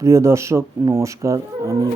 প্রিয় দর্শক, নমস্কার। আমি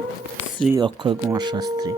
শ্রী অক্ষয় কুমার শাস্ত্রী।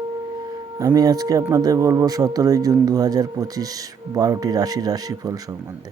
আমি আজকে আপনাদের বলব সতেরোই জুন দু হাজার পঁচিশ বারোটি রাশির রাশিফল সম্বন্ধে।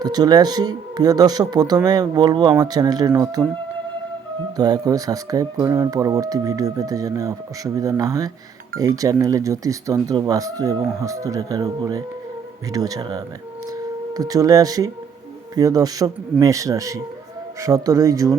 তো চলে আসি। প্রিয় দর্শক, প্রথমে বলব আমার চ্যানেলটি নতুন, দয়া করে সাবস্ক্রাইব করে নেবেন। পরবর্তী ভিডিও পেতে যেন অসুবিধা না হয়। এই চ্যানেলে জ্যোতিষতন্ত্র, বাস্তু এবং হস্তরেখার উপরে ভিডিও ছাড়া হবে। তো চলে আসি। প্রিয় দর্শক, মেষ রাশি। সতেরোই জুন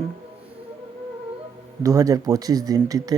দু হাজার পঁচিশ দিনটিতে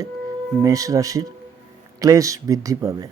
মেষ রাশির ক্লেশ বৃদ্ধি পাবে।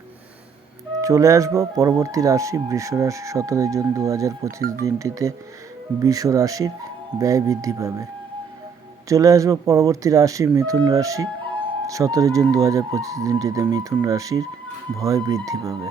চলে আসব পরবর্তী রাশি, বৃষ রাশি। সতেরোই জুন দু হাজার পঁচিশ দিনটিতে বৃষ রাশির ব্যয় বৃদ্ধি পাবে। চলে আসব পরবর্তী রাশি, মিথুন রাশি। সতেরোই জুন দু হাজার পঁচিশ দিনটিতে মিথুন রাশির ভয় বৃদ্ধি পাবে।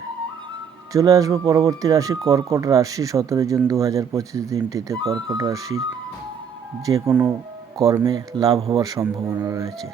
চলে আসব পরবর্তী রাশি, কর্কট রাশি। সতেরোই জুন দু হাজার পঁচিশ দিনটিতে কর্কট রাশির যে কোনো কর্মে লাভ হওয়ার সম্ভাবনা রয়েছে।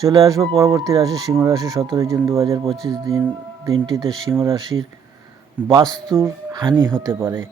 চলে আসব পরবর্তী রাশি সিংহ রাশি সতেরোই জুন দু হাজার পঁচিশ দিন, দিনটিতে সিংহ রাশির বাস্তুর হানি হতে পারে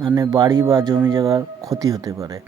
মানে বাড়ি বা জমি জায়গার ক্ষতি হতে পারে।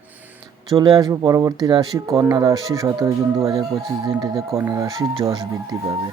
চলে আসব পরবর্তী রাশি, কন্যা রাশি। সতেরো জুন দু হাজার পঁচিশ দিনটিতে কন্যা রাশির যশ বৃদ্ধি পাবে।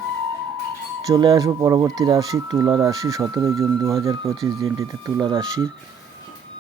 চলে আসব পরবর্তী রাশি, তুলা রাশি। সতেরোই জুন দু হাজার পঁচিশ দিনটিতে তুলা রাশির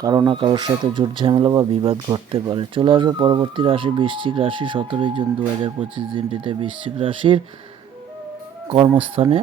কারও না কারোর সাথে ঝুট ঝামেলা বা বিবাদ ঘটতে পারে। চলে আসব পরবর্তী রাশি, বৃশ্চিক রাশি, সতেরোই জুন দু হাজার পঁচিশ দিনটিতে বৃশ্চিক রাশির কর্মস্থানে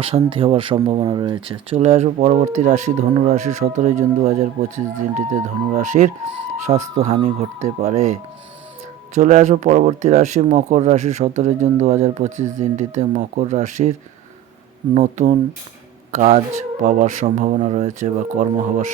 অশান্তি হওয়ার সম্ভাবনা রয়েছে। চলে আসব পরবর্তী রাশি ধনুরাশি সতেরোই জুন দু হাজার পঁচিশ দিনটিতে ধনু রাশির স্বাস্থ্যহানি ঘটতে পারে। চলে আসব পরবর্তী রাশি, মকর রাশি, সতেরোই জুন দু হাজার পঁচিশ দিনটিতে মকর রাশির নতুন কাজ পাওয়ার সম্ভাবনা রয়েছে বা কর্ম হওয়ার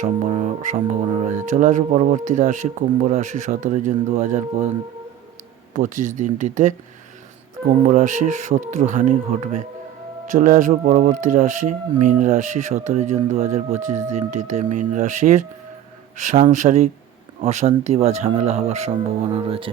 সম্ভাবনা রয়েছে। চলে আসব পরবর্তী রাশি, কুম্ভ রাশি। সতেরোই জুন দু হাজার পঁচিশ দিনটিতে কুম্ভ রাশির শত্রুহানি ঘটবে। চলে আসব পরবর্তী রাশি, মীন রাশি। সতেরোই জুন দু হাজার পঁচিশ দিনটিতে মীন রাশির সাংসারিক অশান্তি বা ঝামেলা হওয়ার সম্ভাবনা রয়েছে।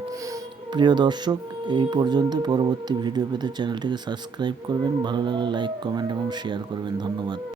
প্রিয় দর্শক, এই পর্যন্ত। পরবর্তী ভিডিও পেতে চ্যানেলটিকে সাবস্ক্রাইব করবেন। ভালো লাগলে লাইক, কমেন্ট এবং শেয়ার করবেন। ধন্যবাদ।